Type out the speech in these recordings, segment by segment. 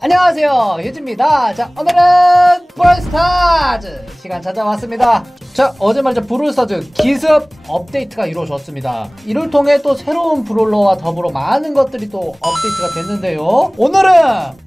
안녕하세요 휴지입니다. 자 오늘은 브롤스타즈 시간 찾아왔습니다. 자 어제 말이죠. 브롤스타즈 기습 업데이트가 이루어졌습니다. 이를 통해 또 새로운 브롤러와 더불어 많은 것들이 또 업데이트가 됐는데요. 오늘은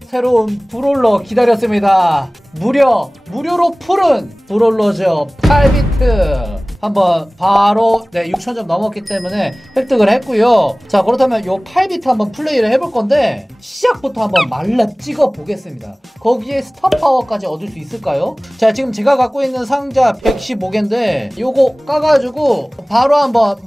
새로운 브롤러 기다렸습니다. 무려 무료로 풀린 브롤러죠. 8비트 한번 바로 네 6천점 넘었기 때문에 획득을 했고요. 자 그렇다면 요 8비트 한번 플레이를 해볼 건데 시작부터 한번 만렙 찍어 보겠습니다. 거기에 스타 파워까지 얻을 수 있을까요? 자 지금 제가 갖고 있는 상자 115개인데 요거 까가지고 바로 한번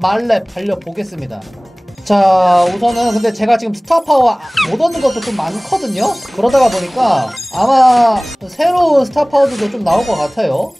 만렙 달려 보겠습니다. 자 우선은 근데 제가 지금 스타 파워 못 얻는 것도 좀 많거든요? 그러다가 보니까 아마 새로운 스타 파워들도 좀 나올 것 같아요.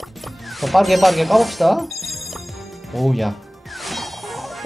자, 빠르게 빠르게 까봅시다 오우야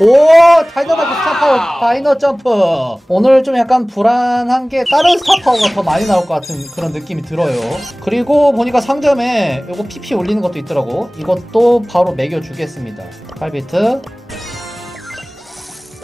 오 다이너마이트 스타파워 다이너 점프 오늘 좀 약간 불안한 게 다른 스타파워가 더 많이 나올 것 같은 그런 느낌이 들어요 그리고 보니까 상점에 요거 PP 올리는 것도 있더라고 이것도 바로 먹여주겠습니다 8비트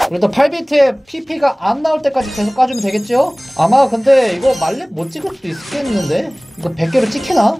그래도 8비트에 PP가 안 나올 때까지 계속 까주면 되겠죠? 아마 근데 이거 말렙 못 찍을 수도 있겠는데? 이거 100개로 찍히나?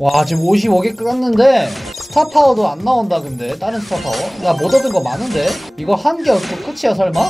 와 지금 55개 깠는데 스타파워도 안 나온다 근데 다른 스타파워 나 못 얻은 거 많은데 이거 한 개 얻고 끝이야 설마?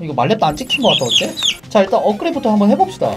이거 말렙도 안 찍힌 거 같다 어째? 자 일단 업그레이드부터 한번 해봅시다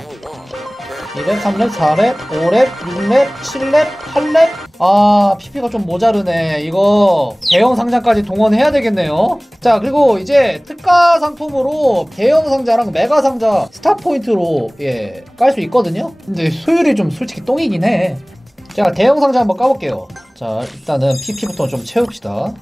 2렙, 3렙, 4렙, 5렙, 6렙, 7렙, 8렙? 아 PP가 좀 모자르네. 이거 대형 상자까지 동원해야 되겠네요. 자 그리고 이제 특가 상품으로 대형 상자랑 메가 상자 스타 포인트로 예 깔 수 있거든요? 근데 소율이 좀 솔직히 똥이긴 해자 대형 상자 한번 까볼게요. 자 일단은 PP부터 좀 채웁시다.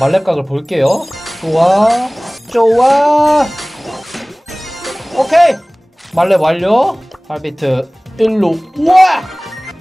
말렙각을 볼게요. 좋아 좋아. 오케이 만렙 완료. 8비트 1로. 우와!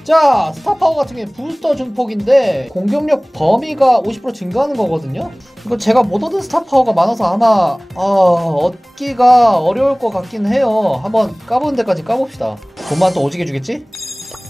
자 스타파워 같은 경우에 부스터 증폭인데 공격력 범위가 50% 증가하는 거거든요. 이거 제가 못 얻은 스타파워가 많아서 아마 어, 얻기가 어려울 것 같긴 해요. 한번 까보는 데까지 까봅시다. 돈만 또 오지게 주겠지?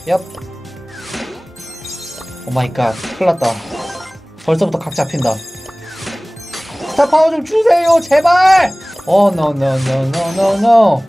얍. Oh my god. 큰일났다. 벌써부터 각 잡힌다. 스타파워 좀 주세요 제발! 어 노노노노 노노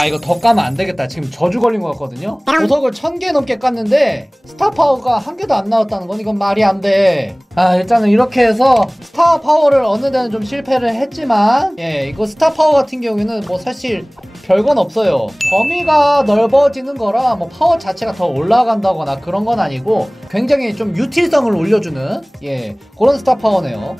야 이거 더 까면 안 되겠다. 지금 저주 걸린 것 같거든요. 보석을 천 개 넘게 깠는데 스타 파워가 한 개도 안 나왔다는 건 이건 말이 안돼아 일단은 이렇게 해서 스타 파워를 얻는 데는 좀 실패를 했지만 예 이거 스타 파워 같은 경우에는 뭐 사실 별건 없어요. 범위가 넓어지는 거라 뭐 파워 자체가 더 올라간다거나 그런 건 아니고 굉장히 좀 util성을 올려주는 예 그런 스타 파워네요.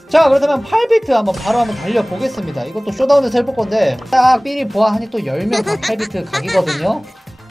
자 그렇다면 8비트 한번 바로 한번 달려보겠습니다. 이것도 Showdown에서 해볼 건데 딱 필이 보아하니 또 10명 다 8비트 각이거든요.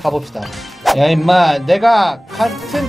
가봅시다. 야 임마 내가 같은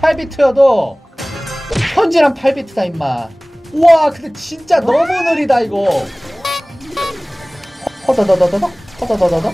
8비트여도 현질한 8비트다 임마. 우와 근데 진짜 너무 느리다 이거. 허다다다다다 허다다다다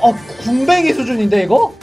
어 군뱅이 수준인데 이거?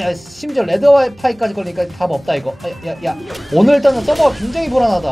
야 심지어 레드와이파이까지 걸리니까 답 없다 이거 야야 야, 오늘따라 서버가 굉장히 불안하다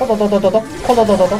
허다다다다다 허다다다다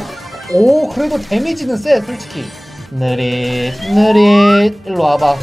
오 그래도 데미지는 세 솔직히 느릿 느릿 일로 와봐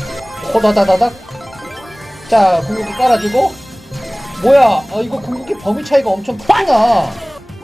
호다다다닥 자 궁극기 깔아주고 뭐야 어, 이거 궁극기 범위 차이가 엄청 크구나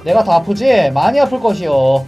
내가 더 아프지? 많이 아플 것이요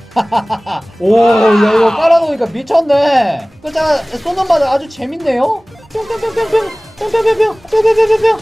오 야 이거 깔아놓으니까 미쳤네. 그자 쏘는 맛 아주 재밌네요. 뿅뿅뿅뿅뿅. 뿅뿅뿅뿅 뿅뿅뿅뿅.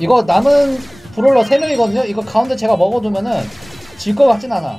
이거 남은 Brawler 3명이거든요. 이거 가운데 제가 먹어두면은 질 것 같진 않아.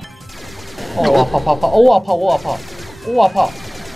어 아파 아파 아파. 오 아파 오 아파. 오 아파.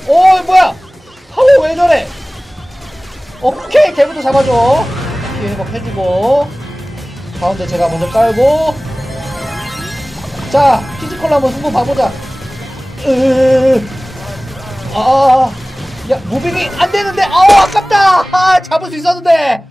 오 뭐야? 파워 왜 저래? 오케이 개부터 잡아줘. 피해 회복해주고. 가운데 제가 먼저 깔고 자 physical로 한번 승부 봐보자 으 아, 야, moving이 안 되는데, 아우, 아깝다! 아, 잡을 수 있었는데!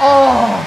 아,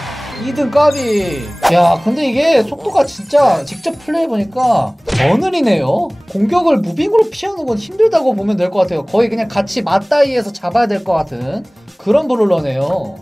2등 까비. 야, 근데 이게 속도가 진짜 직접 플레이해보니까 어 느리네요? 공격을 moving으로 피하는 건 힘들다고 보면 될 것 같아요. 거의 그냥 같이 맞다이에서 잡아야 될 것 같은 그런 브롤러네요.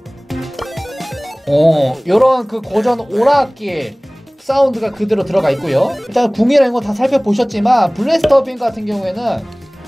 어, 요런 그 고전 오락기 사운드가 그대로 들어가 있고요. 일단 궁이라는 거다 살펴보셨지만 블래스터 빔 같은 경우에는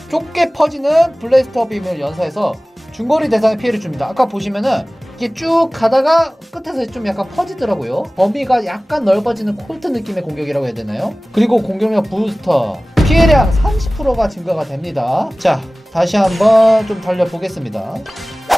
좁게 퍼지는 블래스터 빔을 연사해서 중거리 대상에 피해를 줍니다. 아까 보시면은 이렇게 쭉 가다가 끝에서 좀 약간 퍼지더라고요. 범위가 약간 넓어지는 콜트 느낌의 공격이라고 해야 되나요? 그리고 공격력 부스터. 피해량 30%가 증가가 됩니다. 자, 다시 한번 좀 달려보겠습니다.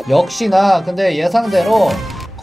역시나 근데 예상대로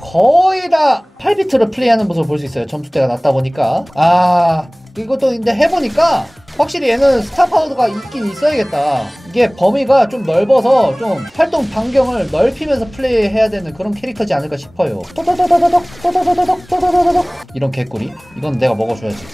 거의 다 8비트를 플레이하는 모습을 볼 수 있어요. 점수대가 낮다 보니까. 아, 이것도 근데 해보니까 확실히 얘는 스타 파워가 있긴 있어야겠다. 이게 범위가 좀 넓어서 좀 활동 반경을 넓히면서 플레이해야 되는 그런 캐릭터지 않을까 싶어요. 또다다다다닥, 또다다다닥, 또다다다닥. 이런 개꿀이? 이건 내가 먹어줘야지.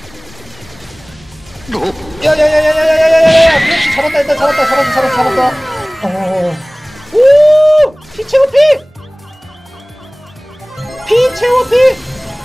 야야야야야야야야야야! 그렇지 잡았다 일단 잡았다 잡았다 잡았다 잡았다. 어. 오! 피 채워 피! 피 채워 피!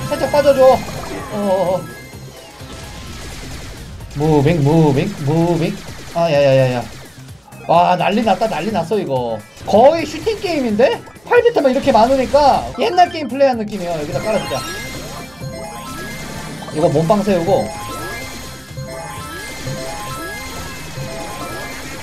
살짝 빠져줘. 어. moving moving moving. 아 야야야야. 와 난리 났다 난리 났어 이거. 거의 슈팅 게임인데? 8비트만 이렇게 많으니까 옛날 게임 플레이한 느낌이에요. 여기다 깔아주자. 이거 몸빵 세우고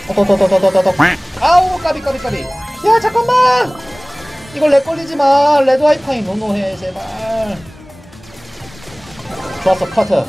어더더더더더더 아우 까비 까비 까비 야 잠깐만 이걸 lag 걸리지마. red 와이파이 no no해 제발. 좋았어 커트.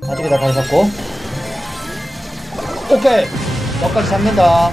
나중에 다 다시 잡고. 오케이. 너까지 잡는다.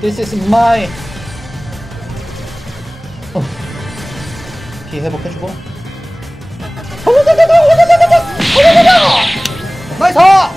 This is my. 어. 피 회복해주고. Nice! 야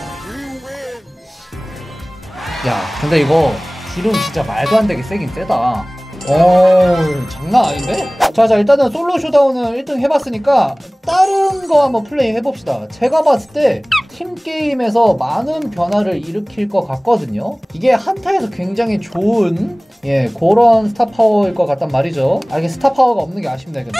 근데 이거 deal은 진짜 말도 안 되게 세긴 세다 어 장난 아닌데? 자, 자 일단은 솔로 Showdown은 1등 해봤으니까 다른 거 한번 플레이 해봅시다. 제가 봤을 때 팀 게임에서 많은 변화를 일으킬 것 같거든요. 이게 한타에서 굉장히 좋은 예 그런 스타 파워일 것 같단 말이죠. 아 이게 스타 파워가 없는 게 아쉽네 근데.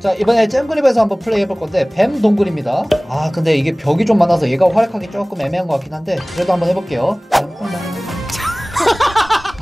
자 이번에 Gem Grab에서 한번 플레이 해볼 건데 뱀 동굴입니다. 아 근데 이게 벽이 좀 많아서 얘가 활약하기 조금 애매한 것 같긴 한데 그래도 한번 해볼게요.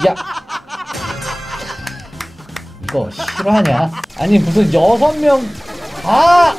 야 이거 싫어하냐 아니 무슨 여섯 명 아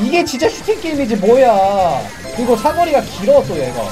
이게 진짜 슈팅 게임이지 뭐야 그리고 사거리가 길어 또 얘가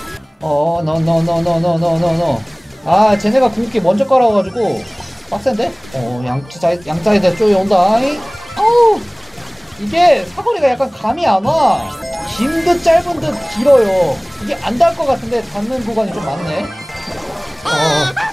어 no 아 쟤네가 궁극기 먼저 깔아가지고 빡센데? 어 양자 양자에다 쪼여온다 어우 이게 사거리가 약간 감이 안 와. 긴 듯 짧은 듯 길어요. 이게 안 닿을 것 같은데 닿는 구간이 좀 많네. 어.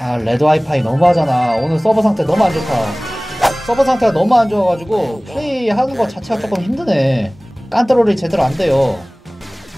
아 red 와이파이 너무하잖아. 오늘 서버 상태 너무 안 좋다. 서버 상태가 너무 안 좋아가지고 플레이 하는 거 자체가 조금 힘드네. 컨트롤이 제대로 안 돼요.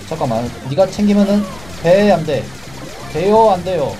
잠깐만, 네가 챙기면은 돼안 돼. 돼요 안 돼요.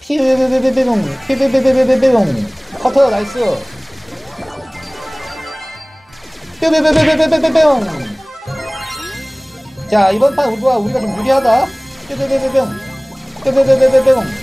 피비비비비비봉 피비비비비비봉 커트 nice. 뿅뿅뿅뿅뿅뿅뿅 자 이번 판 우리가 우리가 좀 유리하다 뿅뿅뿅뿅뿅 뿅뿅뿅뿅뿅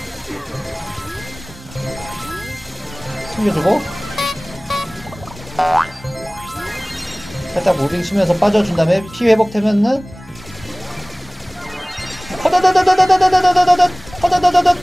숨겨주고 살짝 moving 치면서 빠져준 다음에 피 회복되면은 허다다다다다다다다다다다 허다다다다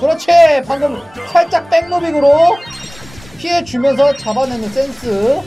그렇지! 방금 살짝 back moving으로 피해주면서 잡아내는 센스.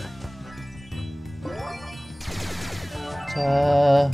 자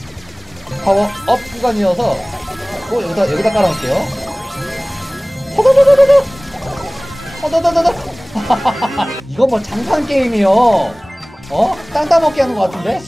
파워업 구간이어서 어, 여기다 여기다 깔아놓을게요 이건 뭐 장판 게임이요 어? 땅 따먹게 하는 것 같은데?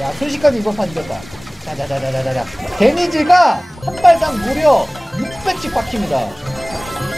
야 순식간에 이번 판 이겼다 자자자자자자 데미지가 한 발당 무려 600씩 박힙니다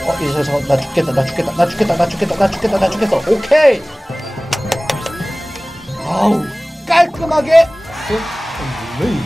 어, 이제 저, 저, 나 죽겠다, 나 죽겠다, 나 죽겠다, 나 죽겠다, 나 죽겠다, 나 죽겠어. 오케이! 아우, 깔끔하게! 음,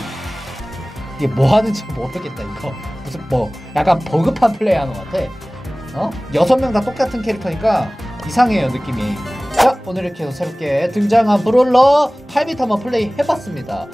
이게 뭐 하는지 모르겠다, 이거. 무슨, 뭐, 약간 버급한 플레이 하는 것 같아. 어? 여섯 명 다 똑같은 캐릭터니까 이상해요, 느낌이. 자, 오늘 이렇게 해서 새롭게 등장한 브롤러 8비트 한번 플레이 해봤습니다.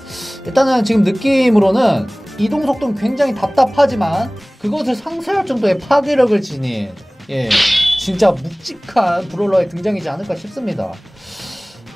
일단은 지금 느낌으로는 이동 속도는 굉장히 답답하지만 그것을 상쇄할 정도의 파괴력을 지닌 예 진짜 묵직한 브롤러의 등장이지 않을까 싶습니다.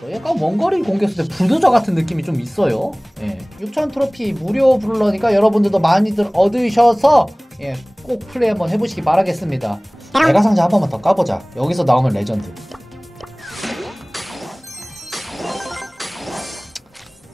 어, 약간 원거리 공격수 때 불도저 같은 느낌이 좀 있어요. 예, 6,000 트로피 무료 brawler니까 여러분들도 많이들 얻으셔서 예, 꼭 플레이 한번 해보시기 바라겠습니다. 메가 상자 한 번만 더 까보자. 여기서 나오면 legend.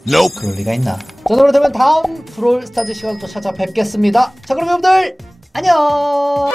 Nope. 그럴 리가 있나. 자, 그렇다면 다음 Brawl Stars 시간에 또 찾아뵙겠습니다. 자, 그럼 여러분들 안녕